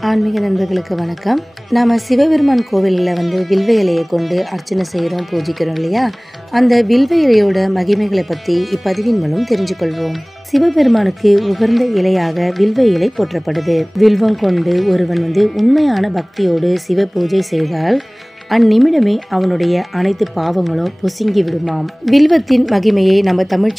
ஆன்மீக நண்பர்களுக்கு வணக்கம். நாம சிவபெருமான் கோவிலில் வந்து வில்வ இலையை கொண்டு அர்ச்சனை செய்கிறோம் பூஜிக்கிறோம் இல்லையா? அந்த வில்வ இலையோட மகிமைகளை பற்றி இப்பதிவின் மூலம் தெரிஞ்சுக்கொள்வோம். சிவபெருமானுக்கு உகர்ந்த இலையாக வில்வ இலை போற்றப்படுது. வில்வம் கொண்டு ஒருவன் வந்து உண்மையான பக்தியோடு சிவ பூஜை செய்தால் அந்நிமிடமே அவனுடைய அனைத்து பாவங்களும் பொசுங்கி விடுமாம். வில்வத்தின் மகிமையை நம்ம தமிழ்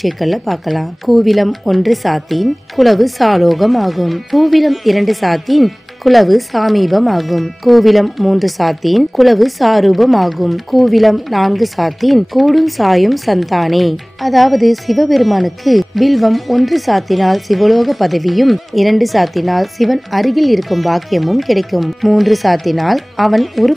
சேக்கல்ல பார்க்கலாம். கூவிலம் ஒன்று சாத்தின் குலவு சாலோகம் ஆகும். கூவிலம் இரண்டு சாத்தின் குலவு சாமீபம் ஆகும் கூவிலம் மூன்று சாத்தின் குலவு சாரூபம் ஆகும் கூவிலம் நான்கு சாத்தின் கூடும் சாயும் சந்தானே. அதாவது சிவபெருமானுக்கு பில்வம் ஒன்று சாத்தினால் சிவலோக பதவியும் இரண்டு சாத்தினால் சிவன் அருகில் இருக்கும் பாக்கியமும் கிடைக்கும். மூன்று சாத்தினால் அவன் உரு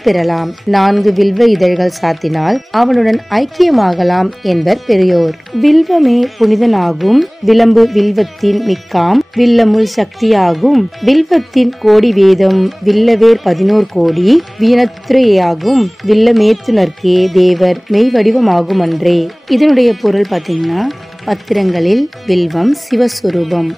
பெறலாம். நான்கு வில்வ இதழ்கள் சாத்தினால் அவனுடன் ஐக்கியமாகலாம் என்பர் பெரியோர். வில்வமே புனிதனாகும். விளம்பு வில்வத்தின் மிக்காம். வில்லமுள் சக்தியாகும். வில்வத்தின் கோடி வேதம் வில்லவேர் பதினோர் கோடி வீணத்துறையாகும் வில்லமேத்துனர்க்கே தேவர் மெய் வடிவமாகும் அன்றே இதனுடைய பொருள் பாத்தீங்கன்னா பத்திரங்களில் வில்வம் சிவஸ்வரூபம்.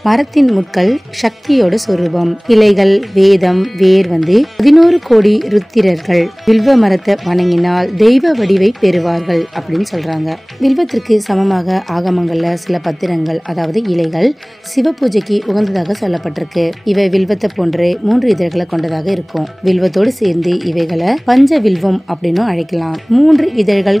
மரத்தின் முட்கள் சக்தியோட சொரூபம். இலைகள் வேதம் வேர் வந்து பதினோரு கோடி ருத்திரர்கள் வில்வ மரத்தை வணங்கினால் தெய்வ வடிவை பெறுவார்கள் அப்படின்னு சொல்றாங்க. வில்வத்திற்கு சமமாக ஆகமங்கள்ல சில பத்திரங்கள் அதாவது இலைகள் சிவ பூஜைக்கு உகந்ததாக சொல்லப்பட்டிருக்கு. இவை வில்வத்தை போன்று மூன்று இதழ்களை கொண்டதாக இருக்கும். வில்வத்தோடு சேர்ந்து இவைகளை பஞ்ச வில்வம் அப்படின்னும் அழைக்கலாம். மூன்று இதழ்கள்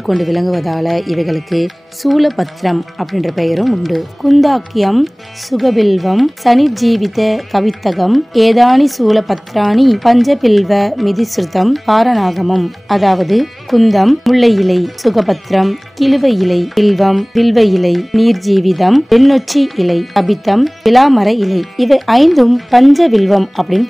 கொண்டு விளங்குவதால இவைகளுக்கு சூலபத்திரம் அப்படின்ற பெயரும் உண்டு. குந்தாக்கியம் சுகபில்வம் சனி ஜீவித கவித்தகம் ஏதானி சூலபத்ராணி பஞ்சபில்வ மிதிசிருதம் காரணாகமம் அதாவது குந்தம் முல்லை இலை சுகபத்திரம் கிழுவ இலை வில்வம் வில்வ இலை நீர்ஜீவிதம் வெண்ணொச்சி இலை அபித்தம் விலாமர இலை. இவை ஐந்தும் பஞ்ச வில்வம் அப்படின்னு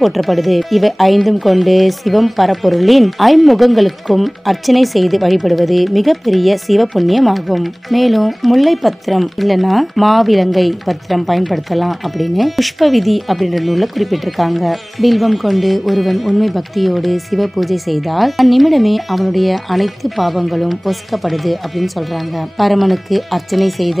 போற்றப்படுது. இவை ஐந்தும் கொண்டு சிவம் பரப்பொருளின் ஐமுகங்களுக்கும் அர்ச்சனை செய்து வழிபடுவது மிகப்பெரிய சிவ புண்ணியமாகும் மேலும் முல்லை பத்திரம் இல்லனா மாவிலங்கை பத்திரம் பயன்படுத்தலாம் அப்படின்னு புஷ்ப விதி அப்படின்ற நூல்ல குறிப்பிட்டிருக்காங்க. வில்வம் கொண்டு ஒருவன் உண்மை பக்தியோடு சிவ பூஜை செய்தால் அந்நிமிடமே அவனுடைய அனைத்து பாவங்களும் பொசுக்கப்படுது அப்படின்னு சொல்றாங்க. பரமனுக்கு அர்ச்சனை செய்த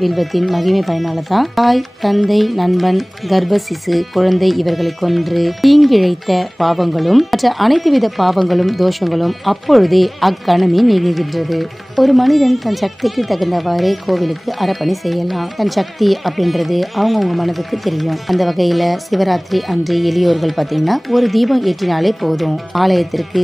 வில்வத்தின் மகிமை பயனால தான் தாய் தந்தை நண்பன் கர்ப்ப சிசு குழந்தை இவர்களை கொன்று தீங்கிழைத்த பாவங்களும் மற்ற அனைத்து வித பாவங்களும் தோஷங்களும் அப்பொழுதே அக்கணமே நீங்குகின்றது. ஒரு மனிதன் தன் சக்திக்கு தகுந்தவாறு கோவிலுக்கு அறப்பணி செய்யலாம். தன் சக்தி அப்படின்றது அவங்கவுங்க மனதுக்கு தெரியும். அந்த வகையில சிவராத்திரி அன்று எளியோர்கள் பார்த்தீங்கன்னா ஒரு தீபம் ஏற்றினாலே போதும். ஆலயத்திற்கு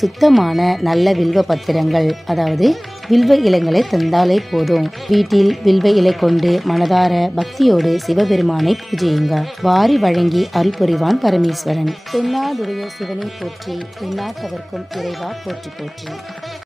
சுத்தமான நல்ல வில்வ பத்திரங்கள் அதாவது வில்வ இலங்களை தந்தாலே போதும். வீட்டில் வில்வ இலை கொண்டு மனதார பக்தியோடு சிவபெருமானை பூஜையுங்க வாரி வழங்கி அருள் புரிவான் பரமேஸ்வரன். தென்னாடுடைய சிவனை போற்றி தென்னாட்டவர்க்கும் இறைவா போற்றி போற்றி.